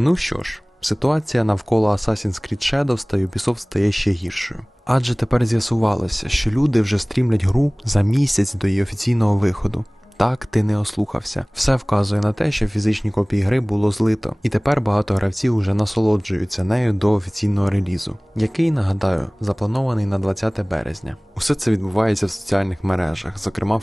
Ну що ж, ситуація навколо Assassin's Creed Shadows та Ubisoft стає ще гіршою. Адже тепер з'ясувалося, що люди вже стрімлять гру за місяць до її офіційного виходу. Так, ти не ослухався. Все вказує на те, що фізичні копії гри було злито, і тепер багато гравців вже насолоджуються нею до офіційного релізу, який, нагадаю, запланований на 20 березня. Усе це відбувається в соціальних мережах, зокрема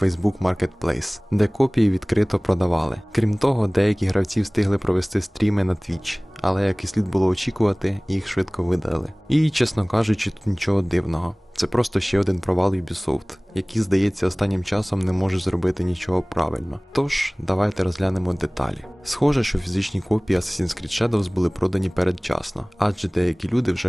Facebook Marketplace, де копії відкрито продавали. Крім того, деякі гравці встигли провести стріми на Twitch. Але як і слід було очікувати, їх швидко видали. І, чесно кажучи, тут нічого дивного. Це просто ще один провал Ubisoft, який, здається, останнім часом не може зробити нічого правильно. Тож, давайте розглянемо деталі. Схоже, що фізичні копії Assassin's Creed Shadows були продані передчасно, адже деякі люди вже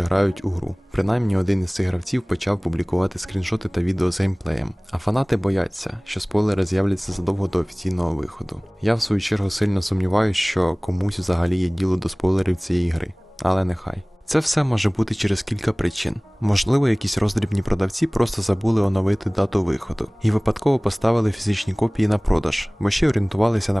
грають у гру. Принаймні один із цих гравців почав публікувати скріншоти та відео з геймплеєм. А фанати бояться, що спойлери з'являться задовго до офіційного виходу. Я в свою чергу сильно сумніваюся, що комусь взагалі є діло до спойлерів цієї гри, але нехай. Це все може бути через кілька причин. Можливо, якісь роздрібні продавці просто забули оновити дату виходу і випадково поставили фізичні копії на продаж, бо ще орієнтувалися на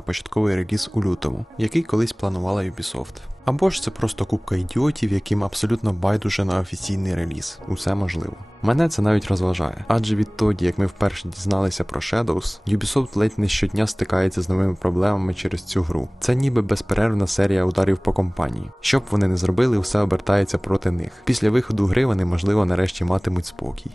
початковий реліз у лютому, який колись планувала Ubisoft. Або ж це просто купка ідіотів, яким абсолютно байдуже на офіційний реліз. Усе можливо. Мене це навіть розважає, адже відтоді, як ми вперше дізналися про Shadows, Ubisoft ледь не щодня стикається з новими проблемами через цю гру. Це ніби безперервна серія ударів по компанії. Що б вони не зробили, все обертається проти них. Після виходу гри вони, можливо, нарешті матимуть спокій,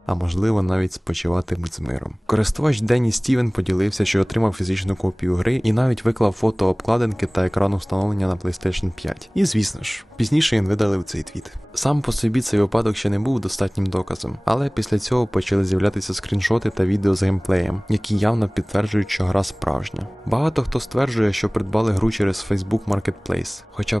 а можливо навіть спочиватимуть з миром. Користувач Денні Стівен поділився, що отримав фізичну копію гри і навіть виклав фото обкладинки та екрану встановлення на PlayStation 5. І звісно ж, пізніше він видалив цей твіт. Сам по собі цей випадок ще не був достатнім доказом, але після цього почали з'являтися скріншоти та відео з геймплеєм, які явно підтверджують, що гра справжня. Багато хто стверджує, що придбали гру через Facebook Marketplace, хоча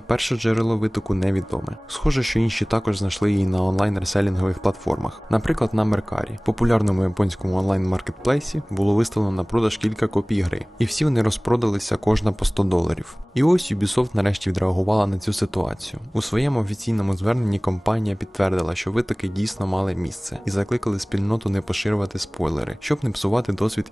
перше джерело витоку невідоме. Схоже, що інші також знайшли її на онлайн реселінгових платформах, наприклад, на Меркарі, популярному японському онлайн маркетплейсі, було виставлено на продаж кілька копій гри, і всі вони розпродалися кожна по 100 доларів. І ось Ubisoft нарешті відреагувала на цю ситуацію. У своєму офіційному зверненні компанія підтвердила, що витоки дійсно мали місце, і закликали спільноту не поширювати спойлери, щоб не псувати досвід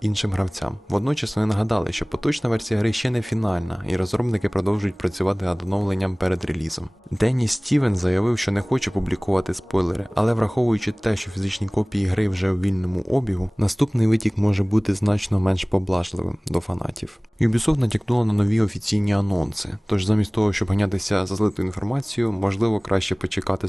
іншим гравцям. Водночас вони нагадали, що поточна версія гри ще не фінальна, і розробники продовжують працювати над оновленням перед релізом. Денні Стівен заявив, що не хоче публікувати спойлери, але враховуючи те, що фізичні копії гри вже у вільному обігу, наступний витік може бути значно менш поблажливим до фанатів. Ubisoft натякнула на нові офіційні анонси, тож замість того, щоб ганятися за злиту інформацію, можливо краще почекати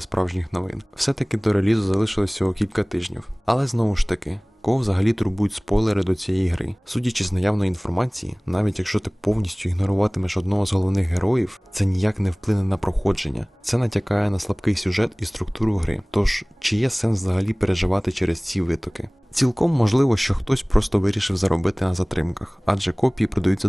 справжніх новин. Все-таки до релізу залишилось всього кілька тижнів. Але знову ж таки, кого взагалі турбують спойлери до цієї гри? Судячи з наявної інформації, навіть якщо ти повністю ігноруватимеш одного з головних героїв, це ніяк не вплине на проходження. Це натякає на слабкий сюжет і структуру гри. Тож, чи є сенс взагалі переживати через ці витоки? Цілком можливо, що хтось просто вирішив заробити на затримках, адже копії продаються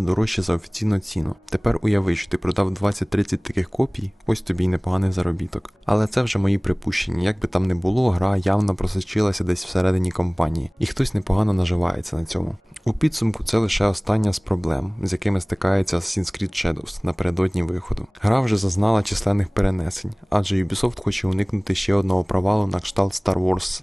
дорожче за офіційну ціну. Тепер уяви, що ти продав 20-30 таких копій, ось тобі й непоганий заробіток. Але це вже мої припущення. Як би там не було, гра явно просочилася десь всередині компанії, і хтось непогано наживається на цьому. У підсумку це лише остання з проблем, з якими стикається Assassin's Creed Shadows напередодні виходу. Гра вже зазнала численних перенесень, адже Ubisoft хоче уникнути ще одного провалу на кшталт Star Wars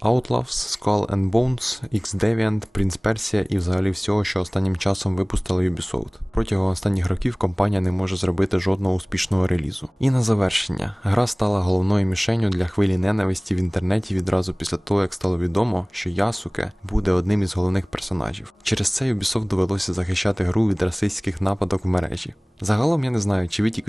Outlaws, Skull and Bones, X-Deviant, Prince Persia і взагалі всього, що останнім часом випустила Ubisoft. Протягом останніх років компанія не може зробити жодного успішного релізу. І на завершення, гра стала головною мішенью для хвилі ненависті в інтернеті відразу після того, як стало відомо, що Ясуке буде одним із головних персонажів. Через це Ubisoft довелося захищати гру від расистських нападок в мережі. Загалом я не знаю, чи витік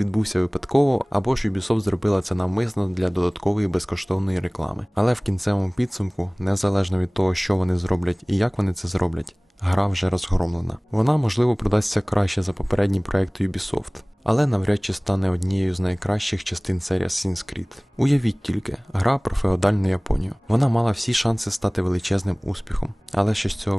відбувся випадково, або ж Ubisoft зробила це навмисно для додаткової безкоштовної реклами. Але в кінцевому підсумку, незалежно від того, що вони зроблять і як вони це зроблять, гра вже розгромлена. Вона, можливо, продасться краще за попередні проекти Ubisoft. Але навряд чи стане однією з найкращих частин серії Assassin's Creed. Уявіть тільки, гра про феодальну Японію. Вона мала всі шанси стати величезним успіхом, але що з цього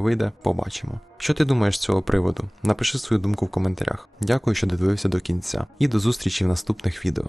вийде, побачимо. Що ти думаєш з цього приводу? Напиши свою думку в коментарях. Дякую, що додивився до кінця, і до зустрічі в наступних відео.